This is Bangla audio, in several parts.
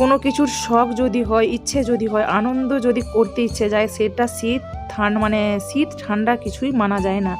কোনো কিছুর শখ যদি হয়, ইচ্ছে যদি হয়, আনন্দ যদি করতে ইচ্ছে যায়, সেটা শীত ঠান্ডা মানে শীত ঠান্ডা কিছুই মানা যায় না।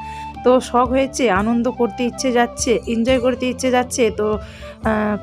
তো শখ হয়েছে, আনন্দ করতে ইচ্ছে যাচ্ছে এনজয় করতে ইচ্ছে যাচ্ছে, তো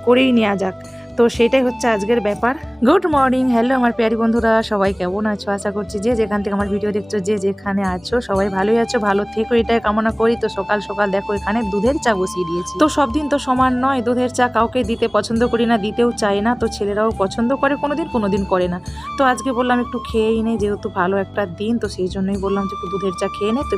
করেই নেওয়া যাক। তো সেটাই হচ্ছে আজকের ব্যাপার। গুড মর্নিং হ্যালো আমার প্যারি বন্ধুরা সবাই কেমন আছো? আশা করছি যে যেখান থেকে আমার ভিডিও দেখছ যে যেখানে আছো সবাই ভালোই আছো ভালো থেকো এটাই কামনা করি। তো সকাল সকাল দেখো এখানে দুধের চা বসিয়ে দিয়েছি। তো সব দিন তো সমান নয় দুধের চা কাউকে দিতে পছন্দ করি না দিতেও চাই না তো ছেলেরাও পছন্দ করে কোনোদিন কোনোদিন করে না। তো আজকে বললাম একটু খেয়েই নেই যেহেতু ভালো একটা দিন তো সেই জন্যই বললাম যে একটু দুধের চা খেয়ে নে তো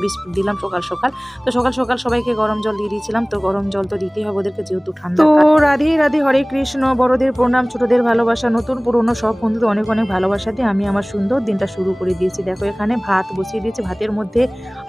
বিস্কুট দিলাম সকাল সকাল। তো সকাল সকাল সবাইকে গরম জল দিয়ে দিয়েছিলাম তো গরম জল তো দিতেই হবে ওদেরকে যেহেতু ঠান্ডা তো রাধে রাধে হরে কৃষ্ণ বড়দের প্রণাম, ছোটদের ভালোবাসা, নতুন পুরনো সব বন্ধুদের অনেক অনেক ভালোবাসা দিয়ে আমি আমার সুন্দর দিনটা শুরু করে দিয়েছি। দেখো, এখানে ভাত বসিয়ে দিয়েছি, ভাতের মধ্যে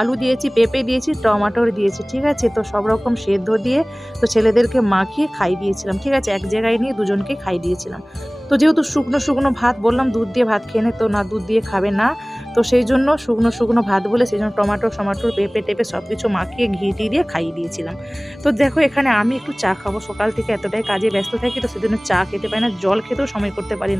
আলু দিয়েছি, পেঁপে দিয়েছি, টমাটোর দিয়েছি, ঠিক আছে? তো সব রকম সেদ্ধ দিয়ে তো ছেলেদেরকে মাখিয়ে খাই দিয়েছিলাম, ঠিক আছে? এক জায়গায় নিয়ে দুজনকে খাই দিয়েছিলাম। তো যেহেতু শুকনো শুকনো ভাত বললাম, দুধ দিয়ে ভাত খেয়ে নে, তো না, দুধ দিয়ে খাবে না। তো সেই জন্য শুকনো শুকনো ভাত বলে সেই জন্য টমাটো টমাটোর পেঁপে টেপে সব কিছু মাখিয়ে ঘি টি দিয়ে খাইয়ে দিয়েছিলাম। তো দেখো এখানে আমি একটু চা খাব, সকাল থেকে এতটাই কাজে ব্যস্ত থাকি তো সেজন্য চা খেতে পারি না, জল খেতেও সময় করতে পারি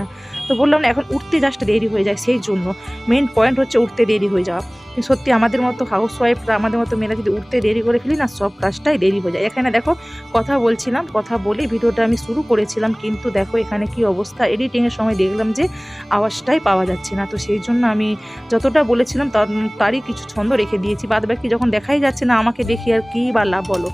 না। তো বললাম না, এখন উঠতে জাস্ট দেরি হয়ে যায় সেই জন্য মেন পয়েন্ট হচ্ছে উঠতে দেরি হয়ে যাওয়া। সত্যি আমাদের মতো হাউস ওয়াইফরা আমাদের মতো মেয়েরা যদি উঠতে দেরি করে ফেলি না, সব কাজটাই দেরি হয়ে যায়। এখানে দেখো কথা বলছিলাম, কথা বলে ভিডিওটা আমি শুরু করেছিলাম, কিন্তু দেখো এখানে কি অবস্থা? এডিটিংয়ের সময় দেখলাম যে আওয়াজটাই পাওয়া যাচ্ছে না। তো সেই জন্য আমি যতটা বলেছিলাম তার- তারই কিছু ছন্দ রেখে দিয়েছি। বাদ বাকি যখন দেখাই যাচ্ছে না, আমাকে দেখি আর কী বা লাভ বলো?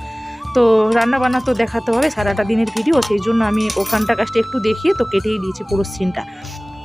তো রান্না বান্না তো দেখাতে হবে, সারাটা দিনের ভিডিও সেই জন্য আমি ওখানটা কাজটা একটু দেখিয়ে তো কেটেই দিয়েছি পুরো সিনটা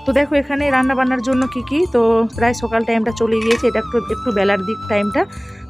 তো দেখো এখানে রান্না বান্নার জন্য কি কি? তো প্রায় সকাল টাইমটা চলে গিয়েছে। এটা একটু একটু বেলার দিক টাইমটা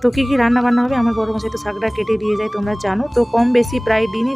তো কী কী রান্না বান্না হবে? আমার বড় মশাই তো শাকটা কেটে দিয়ে যায় তোমরা জানো। তো কম বেশি প্রায় দিনই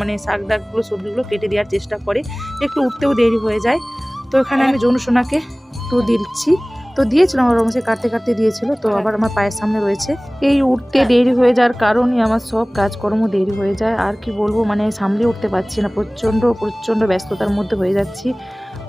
মানে শাক ডাকগুলো সবজিগুলো কেটে দেওয়ার চেষ্টা করে। একটু উঠতেও দেরি হয়ে যায়। তো এখানে আমি জনুসোনাকে একটু দিচ্ছি। তো দিয়েছিলাম আমার মশাই কাটতে কাটতে দিয়েছিল তো আবার আমার পায়ের সামনে রয়েছে। এই উঠতে দেরি হয়ে যাওয়ার কারণই আমার সব কাজকর্ম দেরি হয়ে যায় আর কি বলব মানে সামলে উঠতে পারছি না প্রচণ্ড প্রচণ্ড ব্যস্ততার মধ্যে হয়ে যাচ্ছি।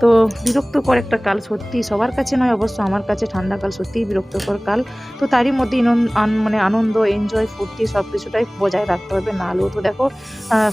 তো বিরক্তকর একটা কাল সত্যি সবার কাছে নয় অবশ্য আমার কাছে ঠান্ডা কাল সত্যিই বিরক্তকর কাল। তো তারই মধ্যে মানে আনন্দ এনজয় ফুর্তি সব কিছুটাই বজায় রাখতে হবে না হলেও তো দেখো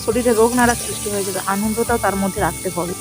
শরীরে রোগ নাড়া সৃষ্টি হয়ে যাবে আনন্দটাও তার মধ্যে রাখতে হবে।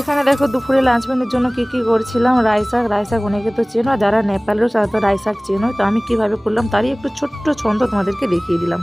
এখানে দেখো দুপুরে লাঞ্চ মেনুর জন্য কি কি করছিলাম? রাই শাক রাই শাক অনেকে তো চেনো যারা নেপালেরও তারা তো রাই শাক চেনো। তো আমি কীভাবে করলাম তারই একটু ছোট্ট ছন্দ তোমাদেরকে দেখিয়ে দিলাম।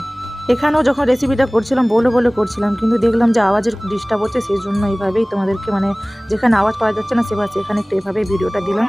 এখানেও যখন রেসিপিটা করছিলাম, বলে বলে করছিলাম, কিন্তু দেখলাম যে আওয়াজের ডিস্টার্ব হচ্ছে সেই জন্য এইভাবেই তোমাদেরকে মানে যেখানে আওয়াজ পাওয়া যাচ্ছে না সেবার সেখানে একটু এভাবে ভিডিওটা দিলাম।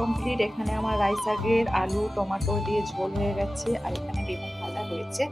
কমপ্লিট এখানে আমার রাই শাকের আলু টমেটো দিয়ে ঝোল হয়ে গেছে, আর এখানে বেগুন ভাজা হয়েছে।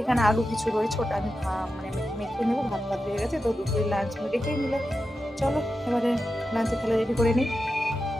এখানে আলু কিছু রয়েছে, ওটা আমি মানে মেখে নেব, ভাত ভাত হয়ে গেছে, তো দুপুরের লাঞ্চ রেখেই নিলে চলো, এবারে লাঞ্চে থালা রেডি করে নিই।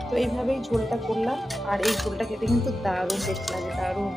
তো এইভাবেই ঝোলটা করলাম। আর এই ঝোলটা খেতে কিন্তু দারুণ টেস্ট লাগে, দারুণ।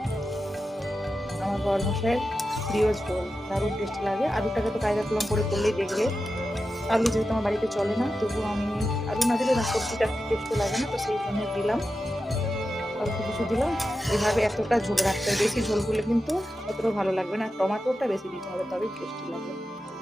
আমার বর মশাইয়ের প্রিয় ঝোল, দারুণ টেস্ট লাগে। আলুটাকে তো কায়দা কলম করে করলেই দেখবে। আলু যেহেতু আমার বাড়িতে চলে না তবু আমি আলু না দিলে না, সবজিটা টেস্ট লাগে না, তো সেই জন্য দিলাম। অল্প কিছু দিলাম। এভাবে এতটা ঝোল রাখতে হবে। বেশি ঝোল করলে কিন্তু অতটা ভালো লাগবে না। টমাটোটা বেশি দিতে হবে, তবেই টেস্টি লাগবে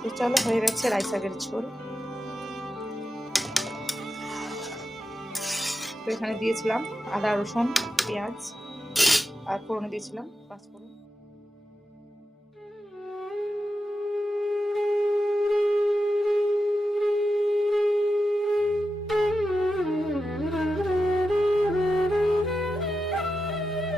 তো চলো, হয়ে গেছে রাই শাকের ঝোল। তো এখানে দিয়েছিলাম আদা রসুন পেঁয়াজ আর ফোড়নে দিয়েছিলাম পাঁচফোড়ন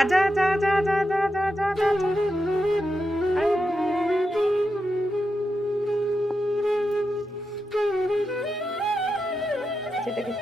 আজা আজা আজা আজা আজা আজা আজা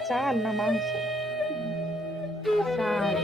চাল না মাংস চাল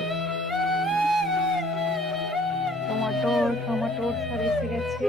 টমেটো টমেটো সব এসে গেছে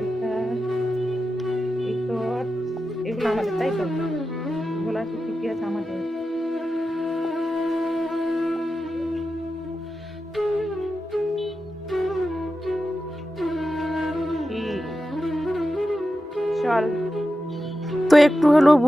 এটা এঁচড় এগুলো আমাদের, তাই তো? গোলা আছে পেঁয়াজ আমাদের?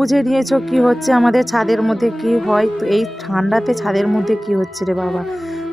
বুঝে নিয়েছো কি হচ্ছে? আমাদের ছাদের মধ্যে কি হয়? তো এই ঠান্ডাতে ছাদের মধ্যে কি হচ্ছে রে বাবা?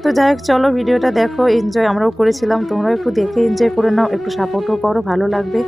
তো যাই হোক, চলো ভিডিওটা দেখো এনজয় আমরাও করেছিলাম। তোমরাও একটু দেখে এনজয় করে নাও, একটু সাপোর্টও করো, ভালো লাগবে।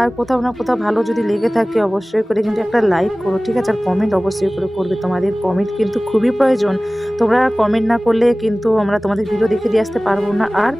আর কোথাও না কোথাও ভালো যদি লেগে থাকে অবশ্যই করে কিন্তু একটা লাইক করো, ঠিক আছে? আর কমেন্ট অবশ্যই করে করবে। তোমাদের কমেন্ট কিন্তু খুবই প্রয়োজন। তোমরা কমেন্ট না করলে কিন্তু আমরা তোমাদের ভিডিও দেখে দিয়ে আসতে পারব না। আর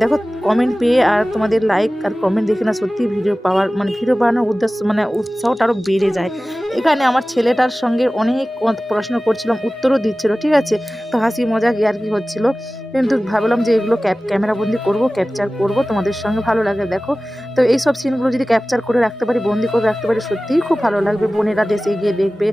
দেখো কমেন্ট পেয়ে আর তোমাদের লাইক আর কমেন্ট দেখে না সত্যি ভিডিও পাওয়ার মানে ভিডিও বানানোর উদ্দেশ্য মানে উৎসাহটা আরও বেড়ে যায়। এখানে আমার ছেলেটার সঙ্গে অনেক পড়াশোনা করছিলাম উত্তরও দিচ্ছিল, ঠিক আছে? তো হাসি মজা আর কি হচ্ছিল। কিন্তু ভাবলাম যে এগুলো ক্যাপ, ক্যামেরাবন্দি করব ক্যাপচার করব, তোমাদের সঙ্গে ভালো লাগে দেখো। তো এই সব সিনগুলো যদি ক্যাপচার করে রাখতে পারি, বন্দি করে রাখতে পারি, সত্যিই খুব ভালো লাগবে। বোনেরা দেশে গিয়ে দেখবে।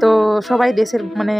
তো সবাই দেশের মানে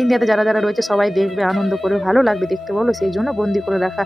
ইন্ডিয়াতে যারা যারা রয়েছে, সবাই দেখবে, আনন্দ করে, ভালো লাগবে দেখতে, বলো, সেই জন্য বন্দি করে রাখা।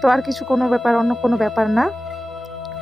তো আর কিছু কোনো ব্যাপার, অন্য কোনো ব্যাপার না।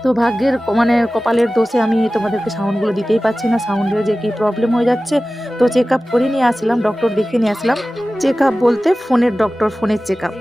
তো ভাগ্যের মানে কপালের দোষে আমি তোমাদেরকে সাউন্ডগুলো দিতেই পারছি না। সাউন্ডের যে কি প্রবলেম হয়ে যাচ্ছে, তো চেক আপ করে নিয়ে আসলাম ডক্টর দেখে নিয়ে আসলাম। চেক আপ বলতে ফোনের ডক্টর ফোনের চেক আপ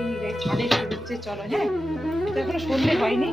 চলো হ্যাঁ? হয়নি।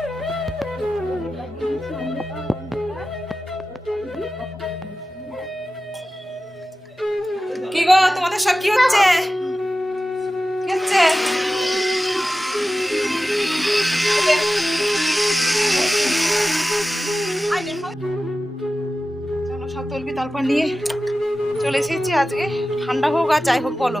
চলে এসেছি আজকে। ঠান্ডা হোক আর যাই হোক বলো।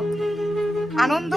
আনন্দ,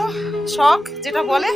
শখ, যেটা বলে,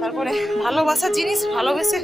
তারপরে ভালোবাসার জিনিস, ভালোবেসে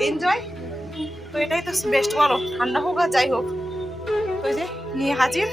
এনজয় তো এটাই তো বেস্ট বলো। ঠান্ডা হোক আর যাই হোক। তো যে নিয়ে হাজির।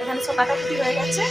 এখানে সব কাটাকুটি হয়ে গেছে।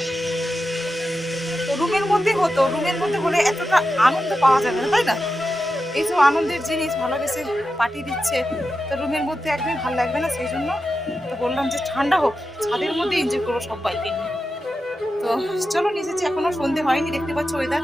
তো রুমের মধ্যে হতো। রুমের মধ্যে হলে এতটা আনন্দ পাওয়া যাবে না, তাই না? এইসব আনন্দের জিনিস, ভালোবেসে পাঠিয়ে দিচ্ছে, তো রুমের মধ্যে একদমই ভালো লাগবে না, সেই জন্য তো বললাম যে ঠান্ডা হোক, ছাদের মধ্যে এনজয় করব সবাইকে নিয়ে। তো চলো নিচেছি এখনও সন্ধে হয়নি, দেখতে পাচ্ছ ওয়েদার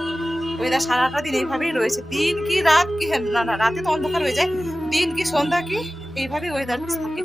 ওয়েদার সারাটা দিন এইভাবেই রয়েছে। দিন কি রাত কি, না না, রাতে তো অন্ধকার হয়ে যায়, দিন কি সন্ধ্যা কি এইভাবেই ওয়েদার থাকে।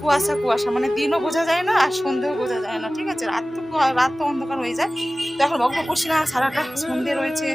কুয়াশা কুয়াশা মানে দিনও বোঝা যায় না, আর সন্ধেও বোঝা যায় না, ঠিক আছে? রাত তো রাত তো অন্ধকার হয়ে যায়। তো এখন বকবক করছি না, সারাটা সন্ধে রয়েছে,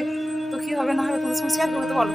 তো কী হবে না হবে তোমার সঙ্গে শেয়ার করতে বলো।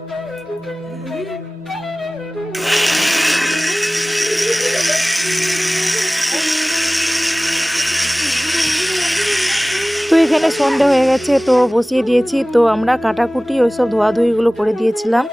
এখানে সন্ধে হয়ে গেছে, তো বসিয়ে দিয়েছি। তো আমরা কাটাকুটি ওই ওইসব ধোয়াধুয়িগুলো করে দিয়েছিলাম।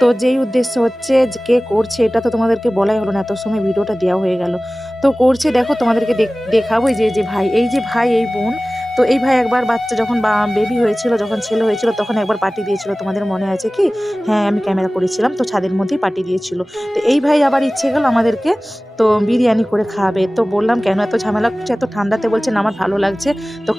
তো যেই উদ্দেশ্য হচ্ছে কে করছে, এটা তো তোমাদেরকে বলাই হলো না। এত সময় ভিডিওটা দেওয়া হয়ে গেল। তো করছে, দেখো তোমাদেরকে দেখ- দেখাবো যে যে ভাই, এই যে ভাই, এই বোন। তো এই ভাই একবার বাচ্চা যখন বেবি হয়েছিল, যখন ছেলে হয়েছিল, তখন একবার পার্টি দিয়েছিল। তোমাদের মনে আছে কি? হ্যাঁ আমি ক্যামেরা করেছিলাম, তো ছাদের মধ্যেই পার্টি দিয়েছিল। তো এই ভাই আবার ইচ্ছে গেল আমাদেরকে তো বিরিয়ানি করে খাবে। তো বললাম, কেন এত ঝামেলা করছে? এত ঠান্ডাতে? বলছেন আমার ভালো লাগছে। তো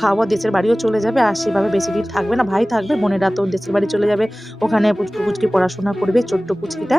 খাওয়া দেশের বাড়িও চলে যাবে। আর সেভাবে বেশি দিন থাকবে না। ভাই থাকবে, বোনেরা তো দেশের বাড়ি চলে যাবে। ওখানে পুচকু পুচকি পড়াশোনা করবে, ছোট্ট পুচকিটা।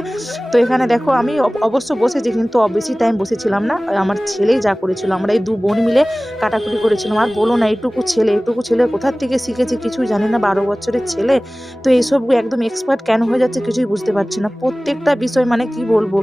তো এখানে দেখো, আমি অবশ্য বসেছি, কিন্তু বেশি টাইম বসেছিলাম না। আমার ছেলেই যা করেছিল। আমরা এই দু বোন মিলে কাটাকুটি করেছিলাম। আর বলো না, এইটুকু ছেলে এইটুকু ছেলে কোথার থেকে শিখেছে কিছুই জানি না। বারো বছরের ছেলে। তো এইসব একদম এক্সপার্ট কেন হয়ে যাচ্ছে কিছুই বুঝতে পারছি না। প্রত্যেকটা বিষয় মানে কি বলব?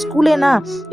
স্কুলে না,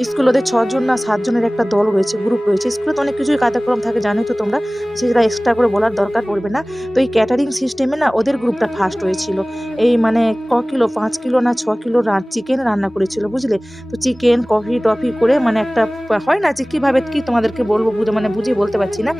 স্কুল ওদের ছজন না সাতজনের একটা দল রয়েছে গ্রুপ রয়েছে। স্কুলে তো অনেক কিছুই কার্যক্রম থাকে, জানোই তো তোমরা। সেটা এক্সট্রা করে বলার দরকার পড়বে না। তো এই ক্যাটারিং সিস্টেমে না ওদের গ্রুপটা ফার্স্ট হয়েছিল। এই মানে ক কিলো, পাঁচ কিলো না ছ কিলো চিকেন রান্না করেছিল, বুঝলে? তো চিকেন কফি টফি করে মানে একটা হয় না যে কীভাবে কি তোমাদেরকে বলব, বুঝে মানে বুঝিয়ে বলতে পারছি না।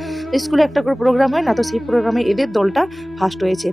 স্কুলে একটা করে প্রোগ্রাম হয় না, তো সেই প্রোগ্রামে এদের দলটা ফার্স্ট হয়েছে।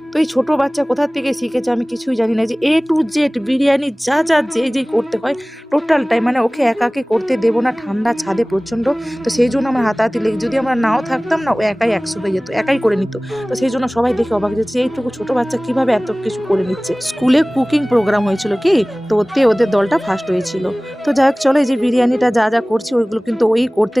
তো এই ছোটো বাচ্চা কোথার থেকে শিখেছে আমি কিছুই জানি না। যে এ টু জেড বিরিয়ানি যা যা যে যেই করতে হয় টোটালটাই মানে ওকে একাকে করতে দেবো না, ঠান্ডা ছাদে প্রচণ্ড। তো সেই জন্য আমার হাতাহাতি লেগে যদি আমরা নাও থাকতাম না, ও একাই একশো হয়ে যেত, একাই করে নিত। তো সেই জন্য সবাই দেখে অবাক যে এইটুকু ছোটো বাচ্চা কীভাবে এত কিছু করে নিচ্ছে। স্কুলে কুকিং প্রোগ্রাম হয়েছিল কি? তো ওতে ওদের দলটা ফার্স্ট হয়েছিল। তো যাই হোক, চলো এই যে বিরিয়ানিটা যা যা করছি, ওইগুলো কিন্তু ওই করতে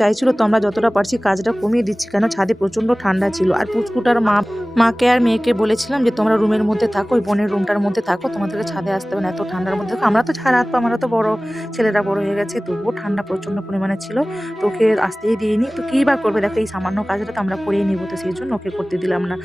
চাইছিল। তো আমরা যতটা পারছি কাজটা কমিয়ে দিচ্ছি, কেন ছাদে প্রচণ্ড ঠান্ডা ছিল। আর পুচকুটার মা, মাকে আর মেয়েকে বলেছিলাম বলেছিলাম যে, তোমরা রুমের মধ্যে থাকো, ওই বোনের রুমটার মধ্যে থাকো, তোমাদেরকে ছাদে আসতে হবে না, এত ঠান্ডার মধ্যে আমরা তো ছাড় হাত পা আমরা তো বড়, ছেলেরা বড় হয়ে গেছে, তবুও ঠান্ডা প্রচণ্ড পরিমাণে ছিল। তো ওকে আসতেই দিইনি। তো কী বা করবে? দেখো, এই সামান্য কাজটা তো আমরা করেই নিব তো, সেই জন্য ওকে করতে দিলাম না।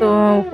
তো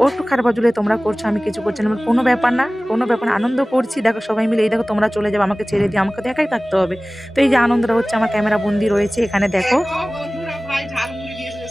ও একটু খারাপ বাজুলে তোমরা করছ, আমি কিছু করছি না। কোনো ব্যাপার না, কোনো ব্যাপার না, আনন্দ করছি। দেখো, সবাই মিলে, এই দেখো, তোমরা চলে যাবে, আমাকে ছেড়ে দিয়ে আমাকে তো একাই থাকতে হবে। তো এই যে, আনন্দটা হচ্ছে, আমার ক্যামেরা বন্দি রয়েছে, এখানে দেখো।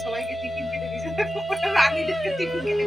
সবাইকে টিফিন কেটে দিয়েছে। টিফিন কেটে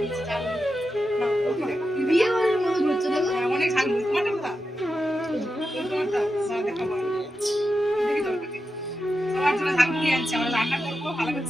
আমরা রান্না করব, ভালো করে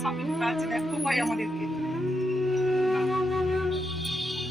দেখো ভয় আমাদেরকে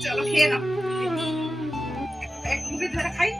চলো, খেয়ে নাও। এক মুখে ধরে খাই।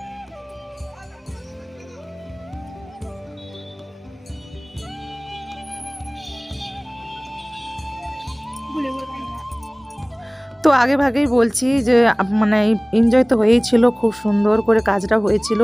তো আগে ভাগেই বলছি যে মানে এনজয় তো হয়েইছিলো খুব সুন্দর করে কাজটা হয়েছিল,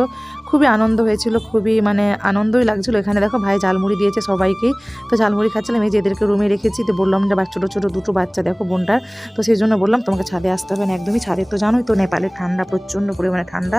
খুবই আনন্দ হয়েছিল, খুবই মানে আনন্দই লাগছিল। এখানে দেখো ভাই ঝালমুড়ি দিয়েছে সবাইকেই তো ঝালমুড়ি খাচ্ছিলাম, এই যে এদেরকে রুমে রেখেছি, তো বললাম যে ছোটো ছোটো দুটো বাচ্চা দেখো বোনটার। তো সেই জন্য বললাম, তোমাকে ছাদে আসতে হবে না, একদমই ছাদে। তো জানোই তো নেপালে ঠান্ডা, প্রচণ্ড পরিমাণে ঠান্ডা।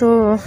তো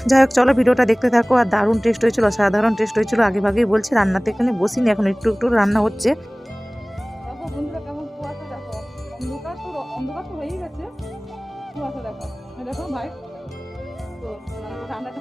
যাই হোক, চলো ভিডিওটা দেখতে থাকো। আর দারুণ টেস্ট হয়েছিল সাধারণ টেস্ট হয়েছিল। আগে ভাগেই বলছি, রান্নাতে এখানে বসিনি, এখন একটু একটু রান্না হচ্ছে।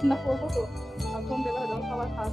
রান্না করব তো? সন্ধ্যেবেলা যখন খাবার খাওয়া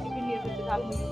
টিফিন নিয়ে এসেছে ঝালমুড়ি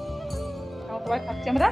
তখন সবাই খাচ্ছি, আমরা?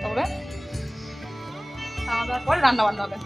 তারপরে খাওয়া দাওয়ার পরে রান্না বান্না হবে।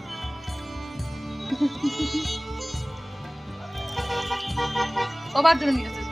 সবার জন্য নিয়ে এসেছে।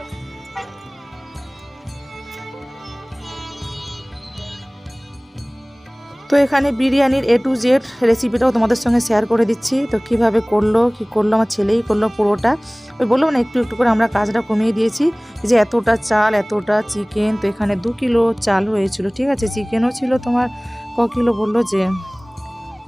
তো এখানে বিরিয়ানির এ টু জেড রেসিপিটাও তোমাদের সঙ্গে শেয়ার করে দিচ্ছি। তো কীভাবে করল, কি করল আমার ছেলেই করল পুরোটা। ওই বলল না, একটু একটু করে আমরা কাজটা কমিয়ে দিয়েছি। যে এতটা চাল, এতটা চিকেন তো এখানে দু কিলো চাল হয়েছিল, ঠিক আছে? চিকেনও ছিল তোমার ক কিলো বলল যে,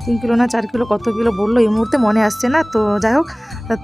তিন কিলো না চার কিলো কত কিলো বলল, এই মুহূর্তে মনে আসছে না। তো যাই হোক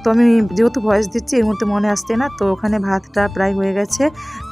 তো আমি যেহেতু ভয়েস দিচ্ছি এই মুহূর্তে মনে আসছে না, তো ওখানে ভাতটা প্রায় হয়ে গেছে।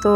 তো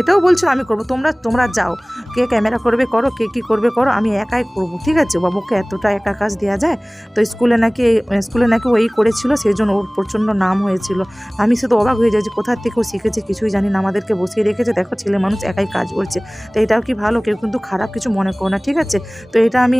এটাও বলছো আমি করব, তোমরা তোমরা যাও। কে ক্যামেরা করবে করো, কে কী করবে করো, আমি একাই করব, ঠিক আছে? বাবুকে এতটা একা কাজ দেওয়া যায়? তো স্কুলে নাকি স্কুলে নাকি ওই করেছিল সেই জন্য ওর প্রচণ্ড নাম হয়েছিল। আমি শুধু অবাক হয়ে যাই যে কোথা থেকে ও শিখেছে, কিছুই জানি না, আমাদেরকে বসিয়ে রেখেছে। দেখো, ছেলে মানুষ একাই কাজ করছে। তো এটাও কি ভালো? কেউ কিন্তু খারাপ কিছু মনে করো না, ঠিক আছে? তো এটা আমি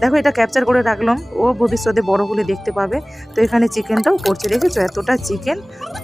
দেখো, এটা ক্যাপচার করে রাখলাম। ও ভবিষ্যতে বড় হলে দেখতে পাবে। তো এখানে চিকেনটাও করছে। দেখেছ? এতটা চিকেন,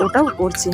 ওটাও করছে।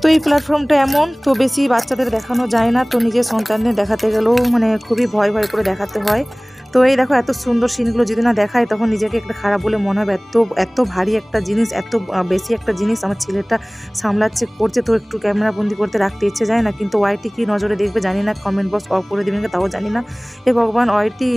তো এই প্ল্যাটফর্মটা এমন, তো বেশি বাচ্চাদের দেখানো যায় না, তো নিজের সন্তানদের দেখাতে গেলেও মানে খুবই ভয় ভয় করে দেখাতে হয়। তো এই দেখো, এত সুন্দর সিনগুলো যদি না দেখায়, তখন নিজেকে একটা খারাপ বলে মনে হবে। এত এত ভারী একটা জিনিস, এত বেশি একটা জিনিস আমার ছেলেটা সামলাচ্ছে, করছে, তো একটু ক্যামেরা বন্দি করতে রাখতে ইচ্ছে যায় না। কিন্তু ওয়াইটি কী নজরে দেখবে জানি না কমেন্ট বক্স অফ করে দেবেন তাও জানি না। এ ভগবান, ওয়াইটি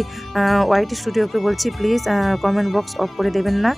ওয়াইটি স্টুডিওকে বলছি প্লিজ কমেন্ট বক্স অফ করে দেবেন না।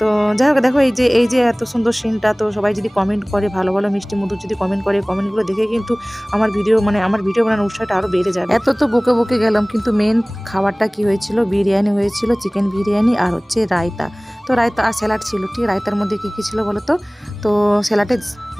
তো যাই হোক দেখো এই যে এই যে এত সুন্দর সিনটা তো সবাই যদি কমেন্ট করে ভালো ভালো মিষ্টি মধুর যদি কমেন্ট করে কমেন্টগুলো দেখে কিন্তু আমার ভিডিও মানে আমার ভিডিও বানানোর উৎসাহটা আরও বেড়ে যাবে। এত তো বুকে বুকে গেলাম কিন্তু মেন খাবারটা কি হয়েছিল? বিরিয়ানি হয়েছিল চিকেন বিরিয়ানি আর হচ্ছে রায়তা। তো রায়তা আর স্যালাড ছিল ঠিক রায়তার মধ্যে কী কী ছিল বলো তো? তো স্যালাডে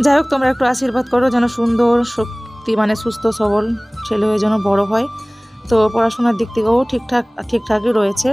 যাই হোক তোমরা একটু আশীর্বাদ করো যেন সুন্দর শক্তি মানে সুস্থ সবল ছেলে হয়ে যেন বড় হয়। তো পড়াশোনার দিক থেকেও ঠিকঠাক ঠিকঠাকই রয়েছে।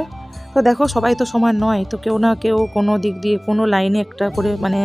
তো দেখো সবাই তো সমান নয়, তো কেউ না কেউ কোনো দিক দিয়ে কোনো লাইনে একটা করে মানে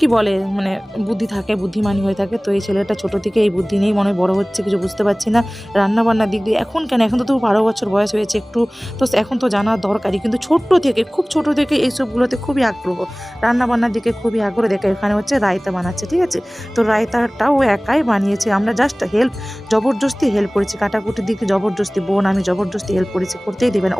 কি বলে মানে বুদ্ধি থাকে বুদ্ধিমানী হয়ে থাকে। তো এই ছেলেটা ছোটো থেকে এই বুদ্ধি নিয়েই মনে বড় হচ্ছে, কিছু বুঝতে পারছি না। রান্না বান্নার দিক দিয়ে এখন কেন? এখন তো তো বারো বছর বয়স হয়েছে একটু। তো এখন তো জানা দরকারই, কিন্তু ছোট্ট থেকে, খুব ছোট থেকে এইসবগুলোতে খুবই আগ্রহ। রান্না বান্নার দিকে খুবই আগ্রহ দেখে এখানে হচ্ছে রায়তা বানাচ্ছে, ঠিক আছে? তো রায়তাটাও একাই বানিয়েছে। আমরা জাস্ট হেল্প জবরদস্তি হেল্প করেছি। কাটাকুটির দিকে জবরদস্তি বোন, আমি জবরদস্তি হেল্প করেছি, করতেই দেবে না,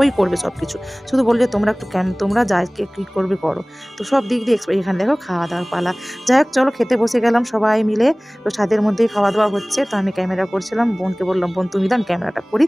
ওই করবে সব কিছু শুধু বললে তোমরা একটু ক্যাম তোমরা যা কে করবে করো। তো সব দিক দিয়ে এখানে দেখো খাওয়া দাওয়ার পালা যাই হোক, চলো খেতে বসে গেলাম সবাই মিলে। তো ছাদের মধ্যেই খাওয়া দাওয়া হচ্ছে, তো আমি ক্যামেরা করছিলাম, বোনকে বললাম, বোন, তুমি দাম ক্যামেরাটা করি।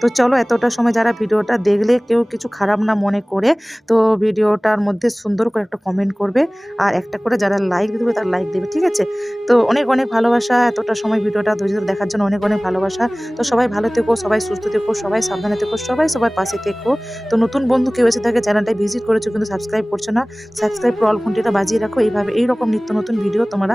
তো চলো, এতটা সময় যারা ভিডিওটা দেখলে কেউ কিছু খারাপ না মনে করে, তো ভিডিওটার মধ্যে সুন্দর করে একটা কমেন্ট করবে। আর একটা করে যারা লাইক দেবে, তারা লাইক দেবে, ঠিক আছে? তো অনেক অনেক ভালোবাসা, এতটা সময় ভিডিওটা ধৈর্য ধরে দেখার জন্য অনেক অনেক ভালোবাসা। তো সবাই ভালো থেকো, সবাই সুস্থ থেকো, সবাই সাবধানে থেকো, সবাই সবার পাশে থেকো। তো নতুন বন্ধু কেউ এসে থাকে চ্যানেলটায় ভিজিট করেছ কিন্তু সাবস্ক্রাইব করছ না সাবস্ক্রাইব করে অল ঘন্টিটা বাজিয়ে রাখো, এইভাবে, এইরকম এরকম নিত্য নতুন ভিডিও তোমরা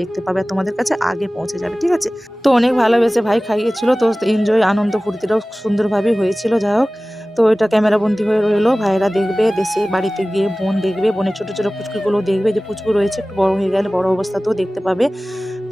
দেখতে পাবে আর তোমাদের কাছে আগে পৌঁছে যাবে, ঠিক আছে? তো অনেক ভালোবেসে ভাই খাইয়েছিল, তো এনজয় আনন্দ ফুর্তিটাও সুন্দরভাবে হয়েছিল, যাই হোক। তো এটা ক্যামেরাবন্দি হয়ে রইল, ভাইয়েরা দেখবে, দেশে বাড়িতে গিয়ে বোন দেখবে, বোনের ছোটো ছোটো পুচকুগুলো দেখবে, যে পুচকু রয়েছে, একটু বড় হয়ে গেলে বড় অবস্থাতেও দেখতে পাবে।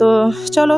তো চলো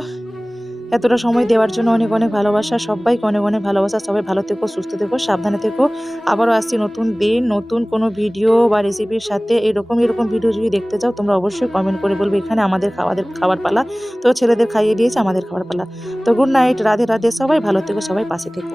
এতটা সময় দেওয়ার জন্য অনেক অনেক ভালোবাসা। সবাইকে অনেক অনেক ভালোবাসা। সবাই ভালো থেকো, সুস্থ থেকো, সাবধানে থেকো। আবারও আসছি নতুন দিন, নতুন কোনো ভিডিও বা রেসিপির সাথে। এরকম এরকম ভিডিও যদি দেখতে চাও, তোমরা অবশ্যই কমেন্ট করে বলবে এখানে আমাদের খাওয়াদের খাবার পালা তো ছেলেদের খাইয়ে দিয়েছে আমাদের খাবার পালা তো গুড নাইট রাধে রাধে। সবাই ভালো থেকো, সবাই পাশে থেকো।